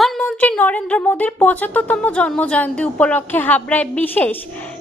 প্রধানমন্ত্রী নরেন্দ্র মোদীর পঁচাত্তরতম জন্মজয়ন্তী উপলক্ষে হাবড়ায় বিশেষ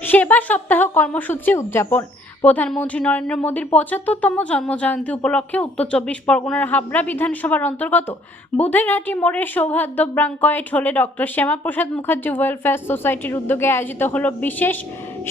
সেবা সপ্তাহ কর্মসূচি উদযাপন। প্রধানমন্ত্রী নরেন্দ্র মোদীর পঁচাত্তরতম জন্মজয়ন্তী উপলক্ষে উত্তর চব্বিশ পরগনার হাবড়া বিধানসভার অন্তর্গত বুধেরহাটি মোড়ে সৌহার্দ্য ব্রাঙ্কয়েট হলে ডক্টর শ্যামাপ্রসাদ মুখার্জি ওয়েলফেয়ার সোসাইটির উদ্যোগে আয়োজিত হলো বিশেষ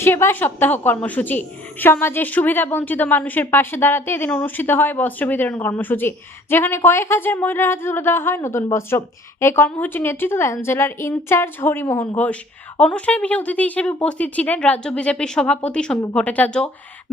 সেবা সপ্তাহ কর্মসূচি। সমাজের সুবিধা বঞ্চিত মানুষের পাশে দাঁড়াতে এদিন অনুষ্ঠিত হয় বস্ত্র বিতরণ কর্মসূচি, যেখানে কয়েক হাজার মহিলার হাতে তুলে দেওয়া হয় নতুন বস্ত্র। এই কর্মসূচির নেতৃত্ব দেন জেলার ইনচার্জ হরিমোহন ঘোষ। অনুষ্ঠানে বিশেষ অতিথি হিসেবে উপস্থিত ছিলেন রাজ্য বিজেপির সভাপতি সমীপ ভট্টাচার্য,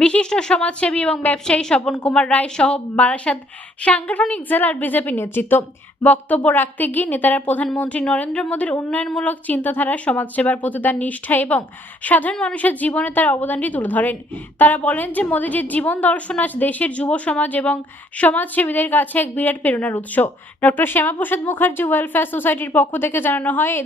বিশিষ্ট সমাজসেবী এবং ব্যবসায়ী স্বপন কুমার রায় সহ বারাসাত সাংগঠনিক জেলার বিজেপি নেতৃত্ব। বক্তব্য রাখতে গিয়ে নেতারা প্রধানমন্ত্রী নরেন্দ্র মোদীর উন্নয়নমূলক চিন্তাধারা সমাজসেবার প্রতি তার নিষ্ঠা এবং সাধারণ মানুষের জীবনে তার অবদানটি তুলে ধরেন। তারা বলেন যে মোদীজির জীবন দর্শন আজ দেশের যুব সমাজ এবং সমাজসেবীদের কাছে এক বিরাট প্রেরণার উৎস। ডক্টর শ্যামাপ্রসাদ মুখার্জি ওয়েলফেয়ার সোসাইটির পক্ষ থেকে জানানো হয়, এ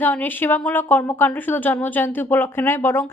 ধরনের সেবামূলক কর্মকাণ্ড শুধু জন্মজয়ন্তী উপলক্ষে নয়, বরং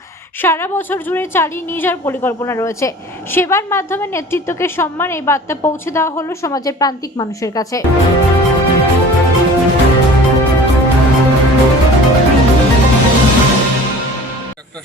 সারা বছর জুড়ে চালিয়ে নিয়ে যাওয়ার পরিকল্পনা রয়েছে। সেবার মাধ্যমে নেতৃত্বকে সম্মান, এই বার্তা পৌঁছে দেওয়া হলো সমাজের প্রান্তিক মানুষের কাছে।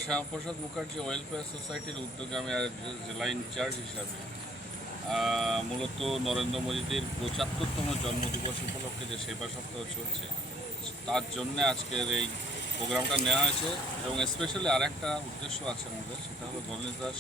শ্যামপ্রসাদ মুখার্জি ওয়েলফেয়ার সোসাইটির উদ্যোগে আমি জেলা ইনচার্জ হিসাবে মূলত নরেন্দ্র মোদীর পঁচাত্তরতম জন্মদিবস উপলক্ষে যে সেবা সপ্তাহ চলছে, তার জন্য আজকের এই প্রোগ্রামটা নেওয়া হয়েছে এবং স্পেশালি আর একটা উদ্দেশ্য আছে আমাদের, সেটা হলো গণেশ দাস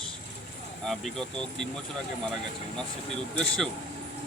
বিগত তিন বছর আগে মারা গেছে। ওনার স্মৃতির উদ্দেশ্যেও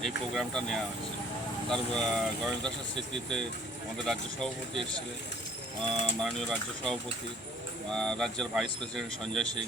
এই প্রোগ্রামটা নেওয়া হয়েছে। তার গণেশ দাসের স্মৃতিতে আমাদের রাজ্য সভাপতি এসেছিলেন মাননীয় রাজ্য সভাপতি রাজ্যের ভাইস প্রেসিডেন্ট সঞ্জয় সিং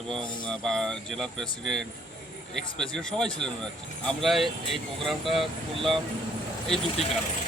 এবং বা জেলার প্রেসিডেন্ট, এক্স প্রেসিডেন্ট সবাই ছিলেন রাজ্যে আমরা এই প্রোগ্রামটা করলাম এই দুটি কারণে।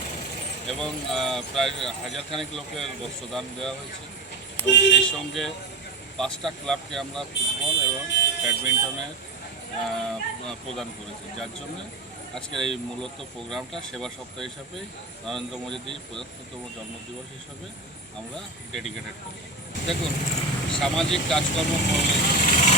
এবং প্রায় হাজার খানেক লোকের বস্ত্রদান দেওয়া হয়েছে। এবং সেই সঙ্গে পাঁচটা ক্লাবকে আমরা ফুটবল এবং ব্যাডমিন্টনে প্রদান করেছি। যার জন্য আজকের এই মূলত প্রোগ্রামটা সেবা সপ্তাহ হিসাবে নরেন্দ্র মোদীজির পঁচাত্তরতম জন্মদিবস হিসাবে আমরা ডেডিকেটেড করি দেখুন, সামাজিক কাজকর্ম করলে,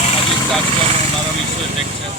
সামাজিক কাজকর্ম ওনারা নিশ্চয়ই দেখছেন,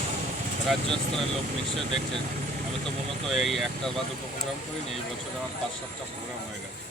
রাজ্য স্তরের লোক নিশ্চয়ই দেখছেন। আমি তো মূলত এই একটা বা দুটো প্রোগ্রাম করিনি, এই বছর আমার পাঁচ সাতটা প্রোগ্রাম হয়ে গেছে।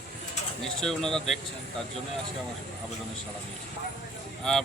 নিশ্চয়ই ওনারা দেখছেন, তার জন্যই আজকে আমার আবেদনের সাড়া দিয়েছে।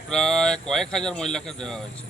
প্রায় কয়েক হাজার মহিলাকে দেওয়া হয়েছে।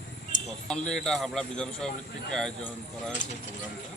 অনলি এটা হাবড়া বিধানসভা ভিত্তিকে আয়োজন করা হয়েছে প্রোগ্রামটা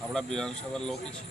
হাবড়া বিধানসভার লোকই ছিল।